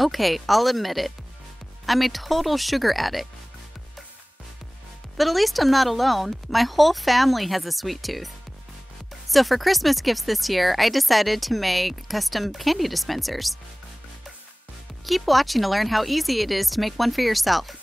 Okay, I'll admit it. I'm a total sugar addict. But at least I'm not alone. My whole family has a sweet tooth. So for Christmas gifts this year, I decided to make custom candy dispensers. Keep watching to learn how easy it is to make one for yourself.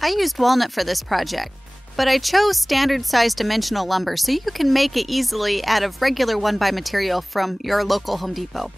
I used walnut for this project, but I chose standard size dimensional lumber so you can make it easily out of regular 1x material from your local Home Depot.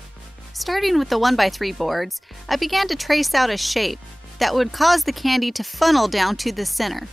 Starting with the 1x3 boards, I began to trace out a shape that would cause the candy to funnel down to the center.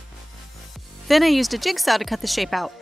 Then I used a jigsaw to cut the shape out.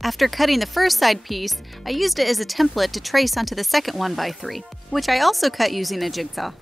After cutting the first side piece, I used it as a template to trace onto the second 1x3, which I also cut using a jigsaw.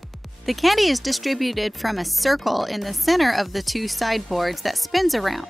The candy is distributed from a circle in the center of the two side boards that spins around.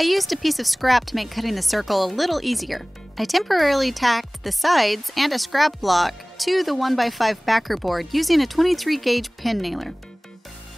I used a piece of scrap to make cutting the circle a little easier. I temporarily tacked the sides and a scrap block to the 1x5 backer board using a 23 gauge pin nailer.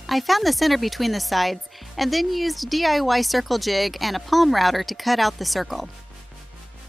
I found the center between the sides and then used DIY circle jig and a palm router to cut out the circle.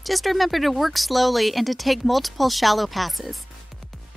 Just remember to work slowly and to take multiple shallow passes.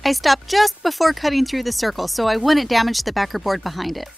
I stopped just before cutting through the circle so I wouldn't damage the backer board behind it.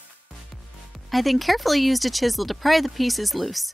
I then carefully used a chisel to pry the pieces loose.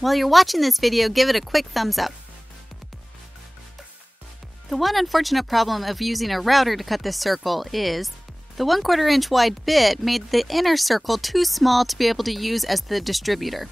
While you're watching this video, give it a quick thumbs up. The one unfortunate problem of using a router to cut this circle is the 1 quarter inch wide bit made the inner circle too small to be able to use as the distributor.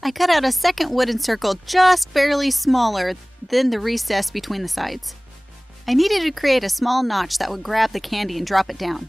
I cut out a second wooden circle just barely smaller than the recess between the sides. I needed to create a small notch that would grab the candy and drop it down.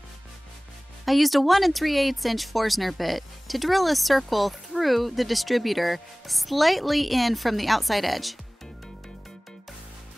I used a 1 and 3 8 inch Forstner bit to drill a circle through the distributor slightly in from the outside edge.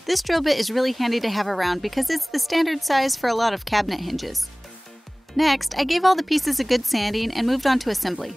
This drill bit is really handy to have around because it's the standard size for a lot of cabinet hinges. Next, I gave all the pieces a good sanding and moved on to assembly.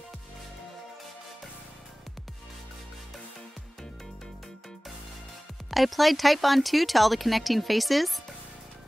I applied Titebond 2 to all the connecting faces,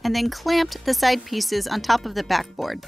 and then clamped the side pieces on top of the backboard.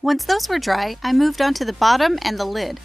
Once those were dry, I moved on to the bottom and the lid.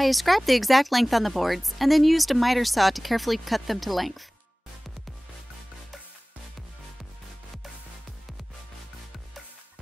I ascribed the exact length on the boards and then used a miter saw to carefully cut them to length.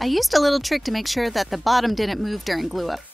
I used a little trick to make sure that the bottom didn't move during glue up.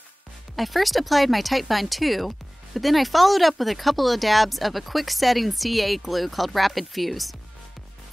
I first applied my tight Titebond 2, but then I followed up with a couple of dabs of a quick setting CA glue called Rapid Fuse.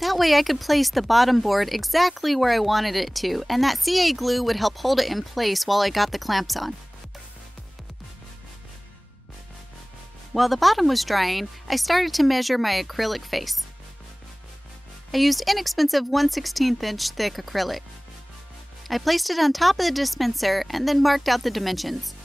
That way I could place the bottom board exactly where I wanted it to, and that CA glue would help hold it in place while I got the clamps on. While the bottom was drying, I started to measure my acrylic face. I used inexpensive 1 16th inch thick acrylic. I placed it on top of the dispenser and then marked out the dimensions.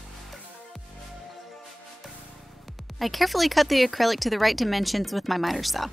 I carefully cut the acrylic to the right dimensions with my miter saw.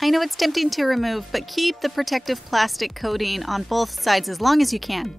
I know it's tempting to remove, but keep the protective plastic coating on both sides as long as you can.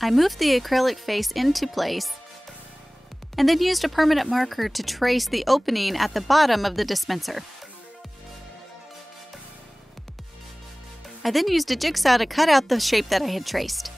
I moved the acrylic face into place and then used a permanent marker to trace the opening at the bottom of the dispenser. I then used a jigsaw to cut out the shape that I had traced.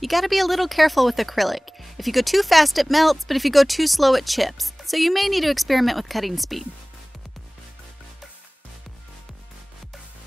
You gotta be a little careful with acrylic. If you go too fast, it melts, but if you go too slow, it chips. So you may need to experiment with cutting speed.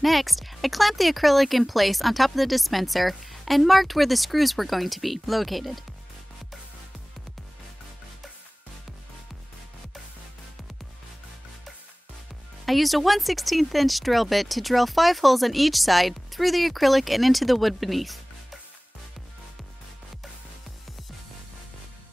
Next, I clamped the acrylic in place on top of the dispenser and marked where the screws were going to be located. I used a 1 16th inch drill bit to drill 5 holes on each side through the acrylic and into the wood beneath.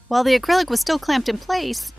While the acrylic was still clamped in place,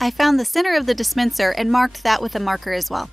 I found the center of the dispenser and marked that with a marker as well.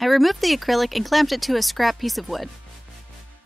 I removed the acrylic and clamped it to a scrap piece of wood.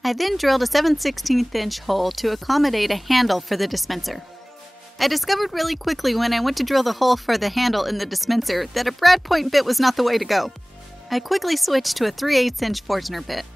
I then drilled a 7 16th inch hole to accommodate a handle for the dispenser. I discovered really quickly when I went to drill the hole for the handle in the dispenser that a brad point bit was not the way to go. I quickly switched to a 3 8 inch Forstner bit.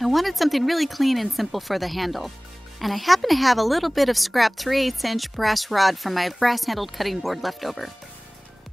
I wanted something really clean and simple for the handle, and I happen to have a little bit of scrap 3 8 inch brass rod from my brass handled cutting board left over.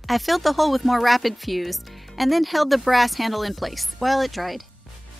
I filled the hole with more rapid fuse and then held the brass handle in place while it dried.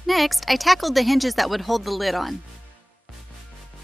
Next, I tackled the hinges that would hold the lid on.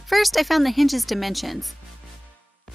First, I found the hinge's dimensions.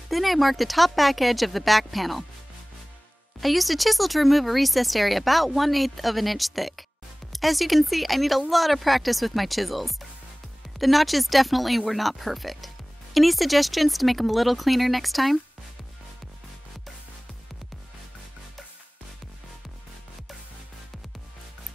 Then I marked the top back edge of the back panel. I used a chisel to remove a recessed area about 1 8 of an inch thick. As you can see, I need a lot of practice with my chisels. The notches definitely were not perfect. Any suggestions to make them a little cleaner next time?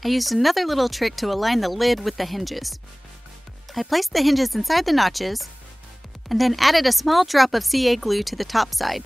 I used another little trick to align the lid with the hinges. I placed the hinges inside the notches and then added a small drop of CA glue to the top side.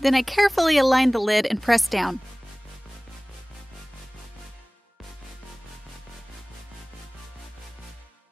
Then I carefully aligned the lid and pressed down.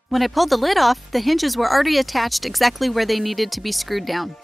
When I pulled the lid off, the hinges were already attached exactly where they needed to be screwed down.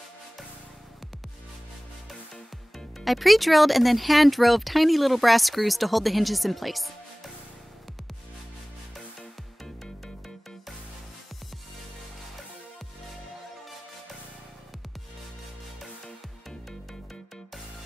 I pre-drilled and then hand drove tiny little brass screws to hold the hinges in place.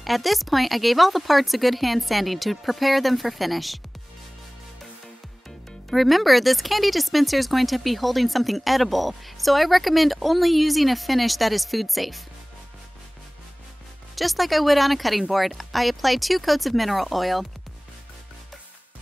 At this point, I gave all the parts a good hand sanding to prepare them for finish. Remember, this candy dispenser is going to be holding something edible, so I recommend only using a finish that is food safe. Just like I would on a cutting board, I applied two coats of mineral oil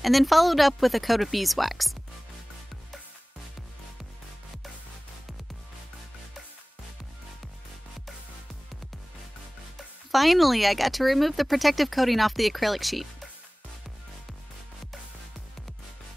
and then followed up with a coat of beeswax. Finally, I got to remove the protective coating off the acrylic sheet.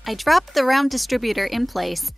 I dropped the round distributor in place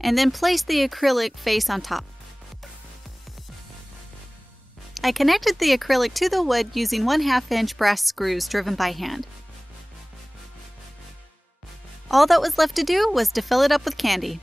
and then placed the acrylic face on top. I connected the acrylic to the wood using 1 half inch brass screws driven by hand. All that was left to do was to fill it up with candy.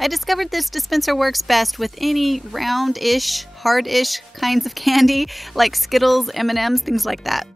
I discovered this dispenser works best with any round-ish, hard-ish kinds of candy, like Skittles, M&Ms, things like that.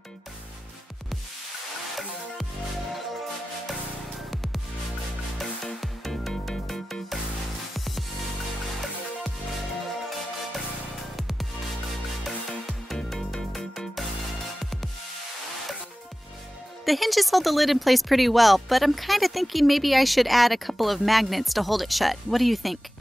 The hinges hold the lid in place pretty well, but I'm kind of thinking maybe I should add a couple of magnets to hold it shut. What do you think?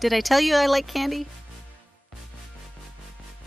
Did I tell you I like candy?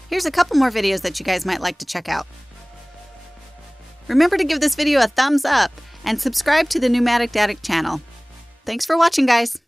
Here's a couple more videos that you guys might like to check out. Remember to give this video a thumbs up and subscribe to the Pneumatic Addict channel. Thanks for watching, guys!